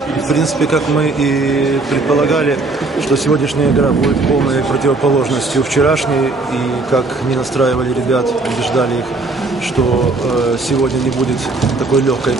В принципе, как мы и предполагали, что сегодняшняя игра будет полной противоположностью вчерашней, и как не настраивали ребят, убеждали их, что э, сегодня не будет такой легкой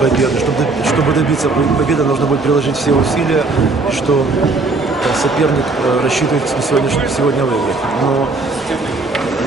победы. Чтобы, добиться победы, нужно будет приложить все усилия, что э, соперник э, рассчитывает сегодня, сегодня выиграть. Но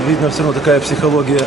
видно все равно такая психология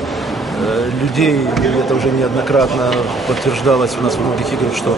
э, людей, и это уже неоднократно подтверждалось у нас в многих играх, что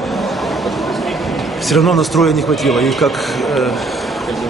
все равно настроя не хватило. И как, э,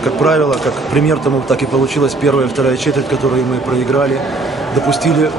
как правило, как пример тому, так и получилась первая вторая четверть, которую мы проиграли. Допустили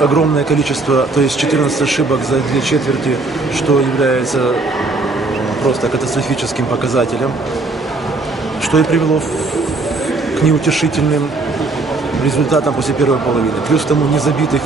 огромное количество, то есть 14 ошибок за две четверти, что является просто катастрофическим показателем, что и привело к неутешительным результатам после первой половины. Плюс к тому незабитых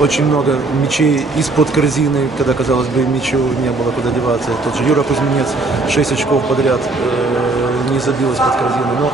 очень много мячей из-под корзины, когда, казалось бы, мячу не было куда деваться. Тот же Юра Кузьминец 6 очков подряд э, не забил из-под корзины. Но,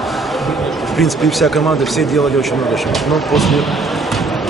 в принципе, и вся команда, все делали очень много ошибок. Но после,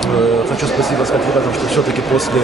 э, хочу спасибо сказать ребятам, что все-таки после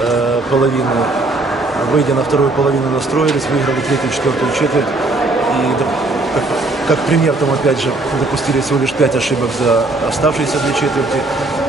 э, половины, выйдя на вторую половину, настроились, выиграли третью, четвертую четверть. И как, пример, там опять же допустили всего лишь 5 ошибок за оставшиеся две четверти.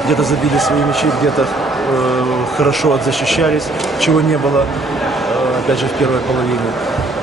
Где-то забили свои мячи, где-то э, хорошо отзащищались, чего не было, э, опять же, в первой половине.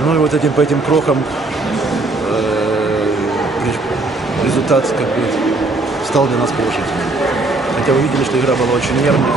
Ну и вот этим по этим крохам э, результат как бы стал для нас положительным. Хотя вы видели, что игра была очень нервная.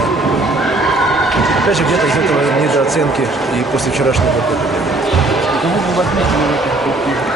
Опять же, где-то из этого недооценки и после вчерашнего победы. Кого бы вы отметили в этих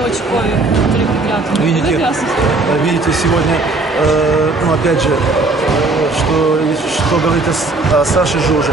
Сегодня ті трьохочкові три підряд. Видите, Вив'язки. видите сегодня, э, ну опять же, э, что, что говорит о, С- о Саше Жоже.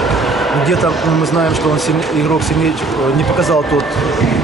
Где-то ну, мы знаем, что он сильнее- игрок сильнее э, не показал тот,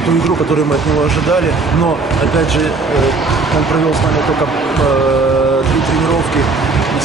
ту игру, которую мы от него ожидали, но опять же э, он провел с нами только э, три тренировки и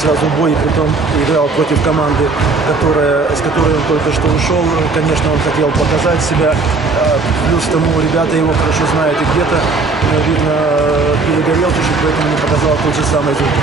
сразу бой, и притом играл против команды, которая, с которой он только что ушел. Конечно, он хотел показать себя, э, плюс к тому ребята его хорошо знают и где-то, э, видно, перегорел чуть-чуть, поэтому не показал тот же самый результат,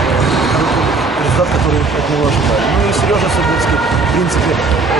результат, который от него ожидали. Ну и Сережа Сабурский, в принципе,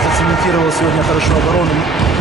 зацементировал сегодня хорошо оборону,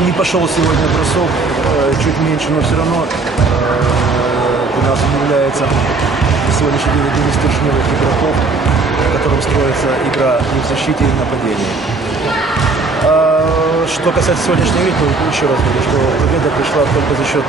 не пошел сегодня бросок, э, чуть меньше, но все равно э, у нас является на сегодняшний день одним из стержневых игроков, на котором строится игра и в защите, и в нападении. А, Что касается сегодняшней игры, то еще раз говорю, что победа пришла только за счет,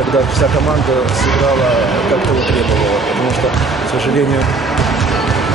когда вся команда сыграла, как того требовала. Потому что, к сожалению,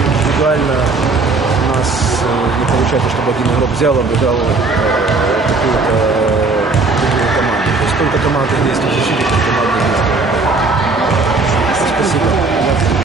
индивидуально у нас э, не получается, чтобы один игрок взял, обыграл э, какую-то команду. То есть только команда действует в защите, только команда possible.